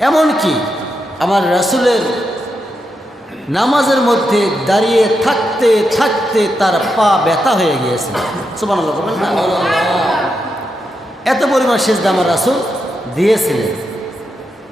এমনকি আমার রাসুলের নামাজের মধ্যে দাঁড়িয়ে থাকতে থাকতে তার পা ব্যথা হয়ে গিয়েছে। সুবান এত পরিমাণ সেজদা আমার রাসুল দিয়েছিলেন।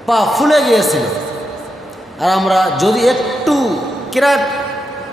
পা ফুলে গিয়েছিল আর আমরা যদি একটু কেরাট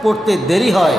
পড়তে দেরি হয়,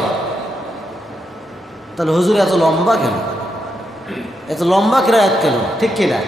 তাহলে হুজুর এত লম্বা কেন? এত লম্বা কেরাত কেন? ঠিক কিনা?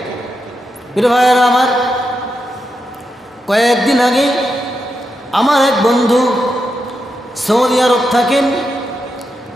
প্রিয় ভাইয়েরা আমার কয়েকদিন আগে আমার এক বন্ধু সৌদি আরব থাকেন।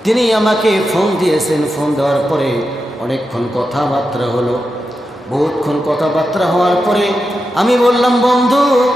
তিনি আমাকে ফোন দিয়েছেন। ফোন দেওয়ার পরে অনেকক্ষণ কথাবার্তা হলো। বহুতক্ষণ কথাবার্তা হওয়ার পরে আমি বললাম, বন্ধু,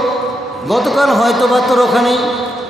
গতকাল হয়তো বা তোর ওখানে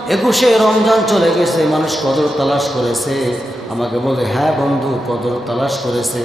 একুশে রমজান চলে গেছে। মানুষ কদর তালাশ করেছে। আমাকে বলে হ্যাঁ বন্ধু, কদর তালাশ করেছে।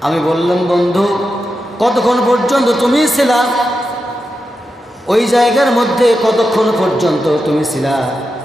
আমি বললাম, বন্ধু, কতক্ষণ পর্যন্ত তুমি ছিলা? ওই জায়গার মধ্যে কতক্ষণ পর্যন্ত তুমি ছিলা?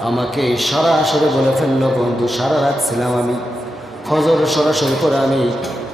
আমাকে সরাসরি বলে ফেলল বন্ধু সারা রাত ছিলাম আমি। ফজর সরাসরি করে আমি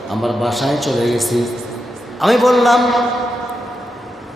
আমার বাসায় চলে গেছি। আমি বললাম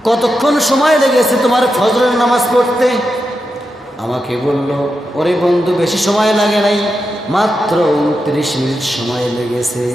কতক্ষণ সময় লেগেছে তোমার ফজরের নামাজ পড়তে? আমাকে বলল ওরে বন্ধু বেশি সময় লাগে নাই মাত্র উনত্রিশ মিনিট সময় লেগেছে।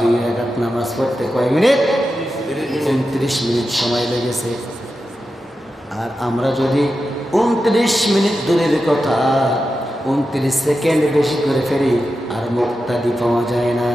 দুই রাকাত নামাজ পড়তে কয় মিনিট? উনত্রিশ মিনিট সময় লেগেছে। আর আমরা যদি উনত্রিশ মিনিট দূরের কথা, উনত্রিশ সেকেন্ড বেশি করে ফেরি, আর মুক্তাদি পাওয়া যায় না।